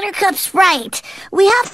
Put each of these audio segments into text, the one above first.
Buttercup Sprite. We have.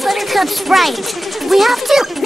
Buttercup Sprite. We have to.